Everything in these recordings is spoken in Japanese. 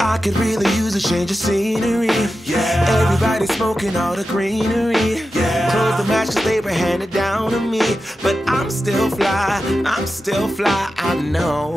I could really use a change of scenery. Yeah. Everybody smoking all the greenery. Yeah. Close the match cause they were handed down to me. But I'm still fly, I'm still fly, I know.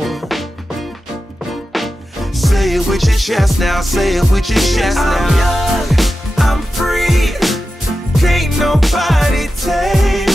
Say it with your chest now, say it with your chest now. I'm young, I'm free. Can't nobody take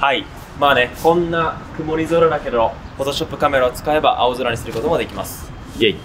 はい。まあね、こんな曇り空だけど、フォトショップカメラを使えば青空にすることもできます。イェイ。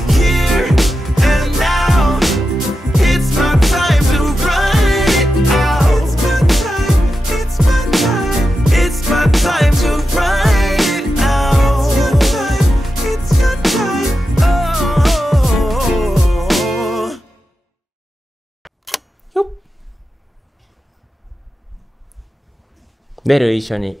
ベル一緒に。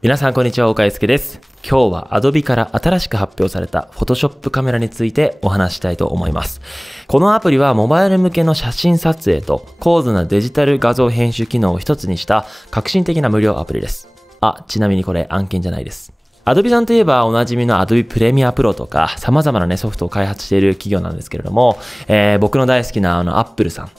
皆さんこんにちは、岡井介です。今日は Adobe から新しく発表された Photoshop カメラについてお話ししたいと思います。このアプリはモバイル向けの写真撮影と高度なデジタル画像編集機能を一つにした革新的な無料アプリです。あ、ちなみにこれ案件じゃないです。Adobe さんといえばおなじみの Adobe Premiere Pro とか様々なねソフトを開発している企業なんですけれども、えー僕の大好きなあの Apple さん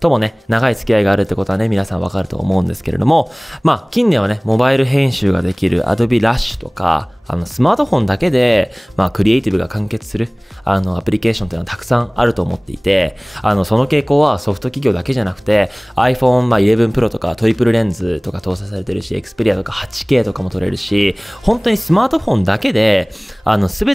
ともね、長い付き合いがあるってことはね、皆さんわかると思うんですけれども、まあ、近年はね、モバイル編集ができる Adobe Rush とか、あの、スマートフォンだけで、まあ、クリエイティブが完結する、あの、アプリケーションっていうのはたくさんあると思っていて、あの、その傾向はソフト企業だけじゃなくて、iPhone、まあ、11 Pro とかトリプルレンズとか搭載されてるし、Xperia とか 8K とかも撮れるし、本当にスマートフォンだけで、あの、すべ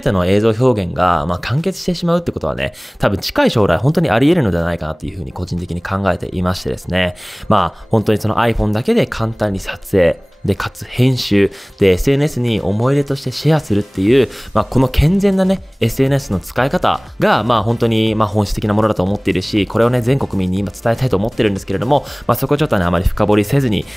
ての映像表現が、まあ、完結してしまうってことはね、多分近い将来本当にあり得るのではないかなっていうふうに個人的に考考えていましてですね、まあ、本当にその iPhone だけで簡単に撮影、で、かつ編集、で、SNS に思い出としてシェアするっていう、まあ、この健全なね、SNS の使い方が、まあ、本当に、まあ、本質的なものだと思っているし、これをね、全国民に今伝えたいと思ってるんですけれども、まあ、そこちょっとね、あまり深掘りせずに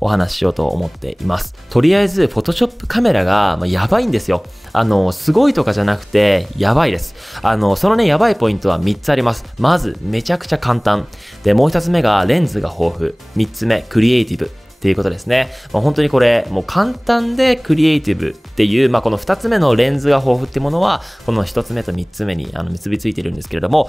お話ししようと思っています。とりあえず、Photoshop カメラが、まあ、やばいんですよ。あの、すごいとかじゃなくて、やばいです。あの、そのね、やばいポイントは3つあります。まず、めちゃくちゃ簡単。で、もう1つ目が、レンズが豊富。3つ目、クリエイティブ。っていうことですね。まあ、本当にこれ、もう簡単でクリエイティブっていう、まあ、この2つ目のレンズが豊富ってものは、この1つ目と3つ目にあの結びついてるんですけれども、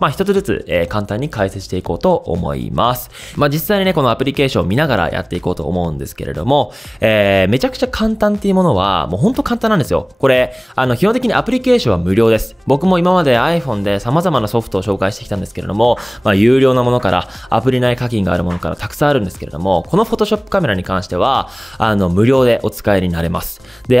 まあ、1つずつ、えー簡単に解説していこうと思います。まあ、実際にね、このアプリケーションを見ながらやっていこうと思うんですけれども、えーめちゃくちゃ簡単っていうものは、もう本当簡単なんですよ。これ、あの、基本的にアプリケーションは無料です。僕も今まで iPhone で様々なソフトを紹介してきたんですけれども、まあ、有料なものから、アプリ内課金があるものからたくさんあるんですけれども、この Photoshop メラに関しては、あの、無料でお使いになれます。で、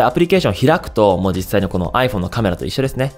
アプリケーション開くと、もう実際にこの iPhone のカメラと一緒ですね。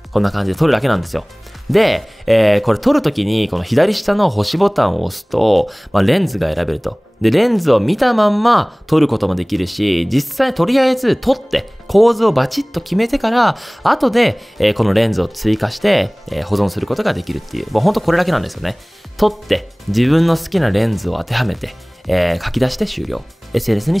こんな感じで撮るだけなんですよ。で、えーこれ撮るときに、この左下の星ボタンを押すと、まあ、レンズが選べると。で、レンズを見たまんま撮ることもできるし、実際とりあえず撮って、構図をバチッと決めてから、後で、えーこのレンズを追加して、えー保存することができるっていう、もうほんとこれだけなんですよね。撮って、自分の好きなレンズを当てはめて、えー書き出して終了。SNS に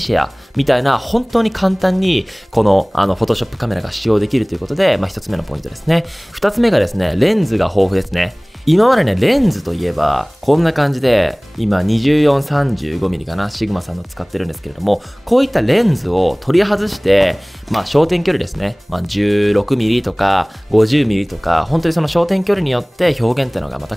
シェアみたいな本当に簡単にこのあの Photoshop カメラが使用できるということで、まあ、一つ目のポイントですね。二つ目がですね、レンズが豊富ですね。今までね、レンズといえば、こんな感じで、今24、35mm かな、シグマさんの使ってるんですけれども、こういったレンズを取り外して、まあ、焦点距離ですね。まあ、16mm とか 50mm とか、本当にその焦点距離によって表現っていうのがまた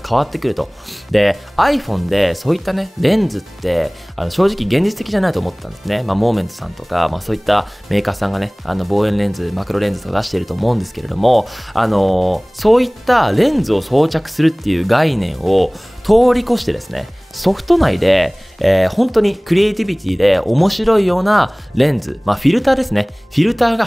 変わってくると。で、iPhone でそういったね、レンズって、あの正直現実的じゃないと思ったんですね。まあ、モーメントさんとか、まあ、そういったメーカーさんがね、あの望遠レンズ、マクロレンズとか出していると思うんですけれども、あのそういったレンズを装着するっていう概念を通り越してですね、ソフト内で、えー本当にクリエイティビティで面白いようなレンズ、まあ、フィルターですね。フィルターが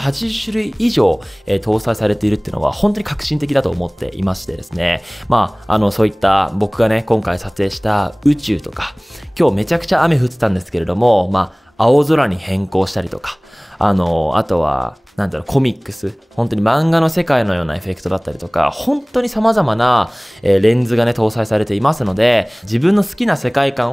80種類以上、えー搭載されているっていうのは本当に革新的だと思っていましてですね。まあ、あの、そういった僕がね、今回撮影した宇宙とか、今日めちゃくちゃ雨降ってたんですけれども、まあ、青空に変更したりとか、あの、あとはなんだろう、コミックス、本当に漫画の世界のようなエフェクトだったりとか、本当に様々な、えーレンズがね、搭載されていますので、自分の好きな世界観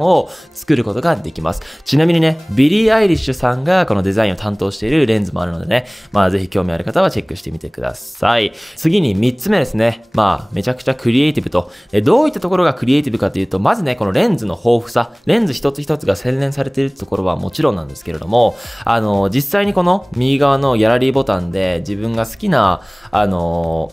を作ることができます。ちなみにね、ビリー・アイリッシュさんがこのデザインを担当しているレンズもあるのでね、まあぜひ興味ある方はチェックしてみてください。次に3つ目ですね。まあ、めちゃくちゃクリエイティブと、えどういったところがクリエイティブかというと、まずね、このレンズの豊富さ、レンズ一つ一つが洗練されているところはもちろんなんですけれども、あの、実際にこの右側のギャラリーボタンで自分が好きな、あの、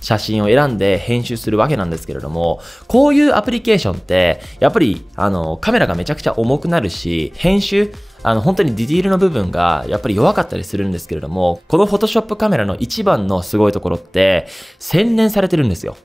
写真を選んで編集するわけなんですけれども、こういうアプリケーションって、やっぱり、あの、カメラがめちゃくちゃ重くなるし、編集、あの、本当にディティールの部分がやっぱり弱かったりするんですけれども、この Photoshop カメラの一番のすごいところって、洗練されてるんですよ。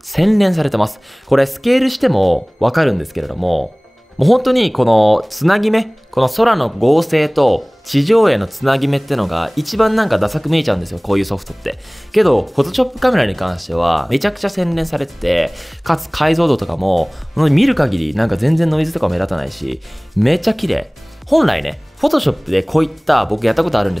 洗練されてます。これスケールしてもわかるんですけれども、もう本当にこのつなぎ目、この空の合成と地上絵のつなぎ目ってのが一番なんかダサく見えちゃうんですよ、こういうソフトって。けど、Photoshop カメラに関してはめちゃくちゃ洗練されてて、かつ解像度とかも、見る限りなんか全然ノイズとか目立たないし、めっちゃ綺麗。本来ね、Photoshop でこういった、僕やったことあるんで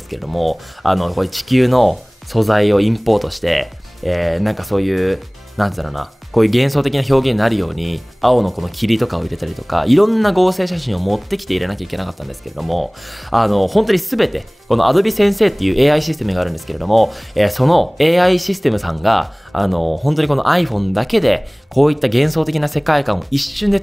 すけれども、あの、これ地球の素材をインポートして、えー、なんかそういう、なんつうのな、こういう幻想的な表現になるように、青のこの霧とかを入れたりとか、いろんな合成写真を持ってきて入れなきゃいけなかったんですけれども、あの、本当に全て、この Adobe 先生っていう AI システムがあるんですけれども、えーその AI システムさんが、あの、本当にこの iPhone だけで、こういった幻想的な世界観を一瞬で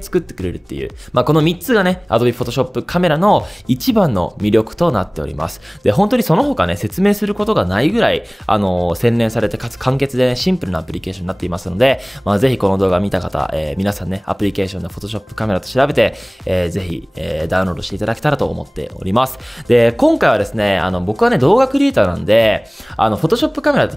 作ってくれるっていう、まあ、この3つがね、Adobe Photoshop カメラの一番の魅力となっております。で、本当にその他ね、説明することがないぐらい、あの、洗練されて、かつ簡潔でね、シンプルなアプリケーションになっていますので、まあ、ぜひこの動画見た方、えー皆さんね、アプリケーションで Photoshop カメラと調べて、えーぜひ、えーダウンロードしていただけたらと思っております。で、今回はですね、あの、僕はね、動画クリエイターなんで、あの、フォトショップカメラって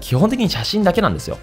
基本的に写真だけなんですよ。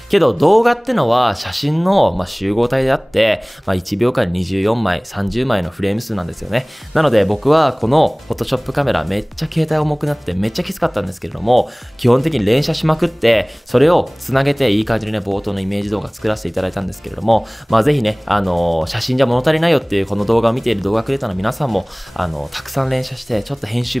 けど動画ってのは写真の、ま、集合体であって、まあ、1秒間24枚、30枚のフレーム数なんですよね。なので僕はこの Photoshop カメラめっちゃ携帯重くなってめっちゃきつかったんですけれども、基本的に連写しまくって、それをつなげていい感じにね、冒頭のイメージ動画作らせていただいたんですけれども、まあぜひね、あの写真じゃ物足りないよっていうこの動画を見ている動画クリエイターの皆さんも、あのたくさん連写して、ちょっと編集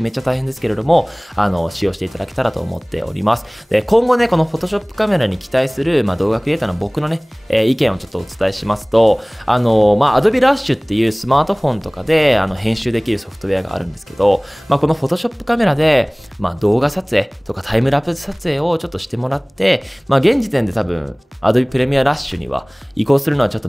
めっちゃ大変ですけれども、あの使用していただけたらと思っております。で、今後ね、この Photoshop カメラに期待する、まあ、動画クリエイターの僕のね、えー意見をちょっとお伝えしますと、あの、まあ、Adobe Rush っていうスマートフォンとかで、あの、編集できるソフトウェアがあるんですけど、まあ、この Photoshop カメラで、まあ、動画撮影とかタイムラプス撮影をちょっとしてもらって、まあ、現時点で多分、Adobe Premiere Rush には移行するのはちょっと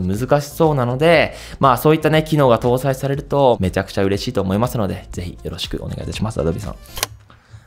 難しそうなので、まあ、そういったね、機能が搭載されると、めちゃくちゃ嬉しいと思いますので、ぜひよろしくお願いいたします、Adobe さん。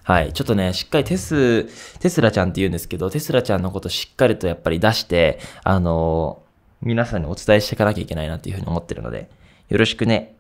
はい。ちょっとね、しっかりテス、テスラちゃんって言うんですけど、テスラちゃんのことしっかりとやっぱり出して、あの皆さんにお伝えしていかなきゃいけないなっていうふうに思ってるので、よろしくね。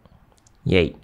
イェイ。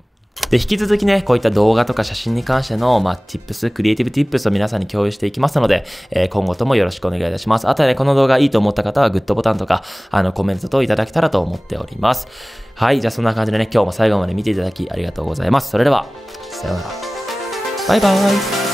で、引き続きね、こういった動画とか写真に関しての、まあ、tips、クリエイティブ tips を皆さんに共有していきますので、えー今後ともよろしくお願いいたします。あとはね、この動画いいと思った方はグッドボタンとか、あの、コメント等いただけたらと思っております。はい。じゃあそんな感じでね、今日も最後まで見ていただきありがとうございます。それでは、さようなら。バイバイ。